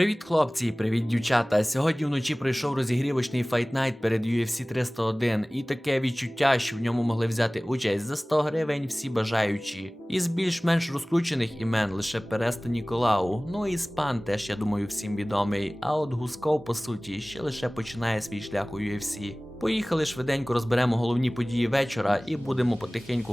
Привіт, хлопці, привіт, дівчата. Сьогодні вночі пройшов розігрівочний Fight Night перед UFC 301, і таке відчуття, що в ньому могли взяти участь за 100 гривень всі бажаючі. Із більш-менш розкручених імен лише Переста Ніколау. Ну і спан теж, я думаю, всім відомий. А от Гусков, по суті, ще лише починає свій шлях у UFC. Поїхали швиденько розберемо головні події вечора і будемо потихеньку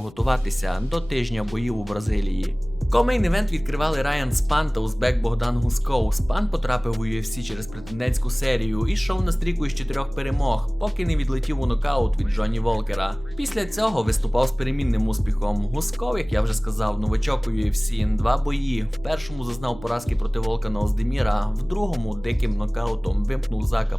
готуватися до тижня боїв у Бразилії. Комейн івент відкривали Райан Спан та узбек Богдан Гусков. Спан потрапив у UFC через претендентську серію і йшов на стріку із чотирьох перемог, поки не відлетів у нокаут від Джонні Волкера. Після цього виступав з перемінним успіхом. Гусков, як я вже сказав, новачок у UFC, два бої. В першому зазнав поразки проти Волкана Оздеміра, в другому диким нокаутом вимкнув Зака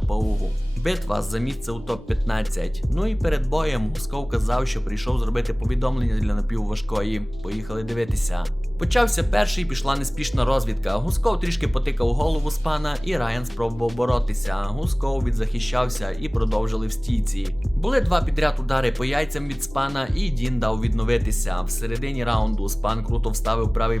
Паугу. Битва за місце у топ-15. Ну і перед боєм Гусков казав, що прийшов зробити повідомлення для напівважкої. Поїхали дивитися. Почався перший, пішла неспішна розвідка. Гусков трішки потикав голову спана, і Райан спробував боротися. Гусков відзахищався і продовжили в стійці. Були два підряд удари по яйцям від спана, і Дін дав відновитися. В середині раунду спан круто вставив правий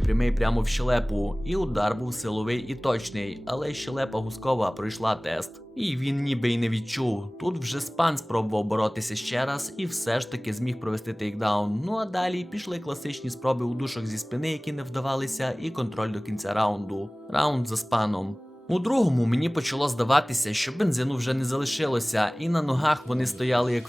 прямий прямо в щелепу, і удар був силовий і точний, але щелепа Гускова пройшла тест. І він ніби й не відчув. Тут вже спан спробував боротися ще раз і все ж таки зміг провести тейкдаун. Ну а далі пішли класичні спроби удушок зі спини, які не вдавалися, і контроль до кінця раунду. Раунд за спаном. У другому мені почало здаватися, що бензину вже не залишилося, і на ногах вони стояли як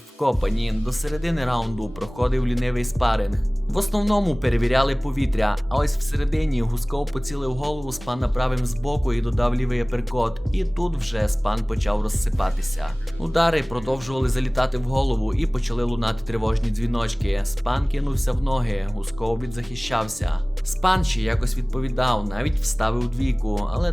вкопані. До середини раунду проходив лінивий спаринг. В основному перевіряли повітря, а ось всередині Гусков поцілив голову спана правим збоку і додав лівий аперкот. І тут вже спан почав розсипатися. Удари продовжували залітати в голову і почали лунати тривожні дзвіночки. Спан кинувся в ноги, Гусков відзахищався. Спан ще якось відповідав, навіть вставив двійку, але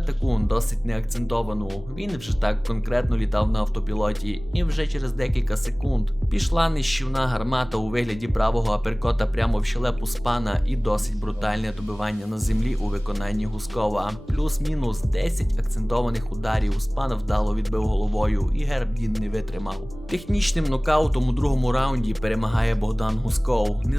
таку досить неакцентовану. Він вже так конкретно літав на автопілоті, і вже через декілька секунд пішла нищівна гармата у вигляді правого аперкота прямо в щелепу спана і досить брутальне добивання на землі у виконанні Гускова. Плюс-мінус 10 акцентованих ударів спана вдало відбив головою, і Гербдін не витримав. Технічним нокаутом у другому раунді перемагає Богдан Гусков. Не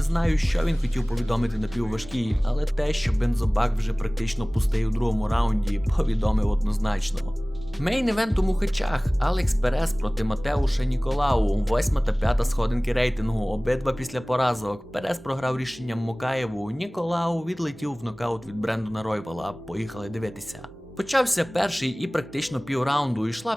знаю, що він хотів повідомити напівважкій, але те, що бензобак вже практично пустий у другому раунді, повідомив однозначно. Мейн івент у мухачах Алекс Перес проти Матеуша Ніколау, восьма та п'ята сходинки рейтингу, обидва після поразок. Перес програв рішенням Мукаєву, Ніколау відлетів в нокаут від Брендона Ройвала. Поїхали дивитися. Почався перший і практично півраунду йшла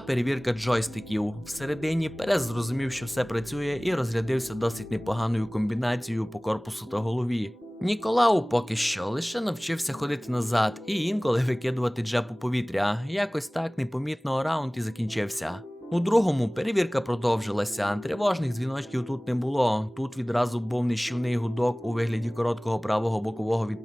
перевірка джойстиків. Всередині Перес зрозумів, що все працює, і розрядився досить непоганою комбінацією по корпусу та голові. Ніколау поки що лише навчився ходити назад і інколи викидувати джеб у повітря. Якось так непомітно раунд і закінчився. У другому перевірка продовжилася. Тривожних дзвіночків тут не було. Тут відразу був нищівний гудок у вигляді короткого правого бокового від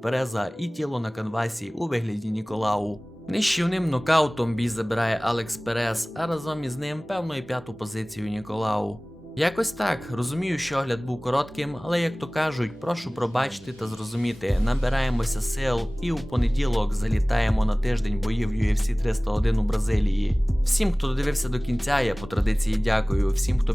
Переза і тіло на канвасі у вигляді Ніколау. Нищівним нокаутом бій забирає Алекс Перес, а разом із ним певно і п'яту позицію Ніколау. Якось так, розумію, що огляд був коротким, але як то кажуть, прошу пробачити та зрозуміти, набираємося сил і у понеділок залітаємо на тиждень боїв UFC 301 у Бразилії. Всім, хто додивився до кінця, я по традиції дякую. Всім, хто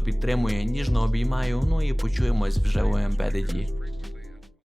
підтримує, ніжно обіймаю. Ну і почуємось вже у Ембедеді.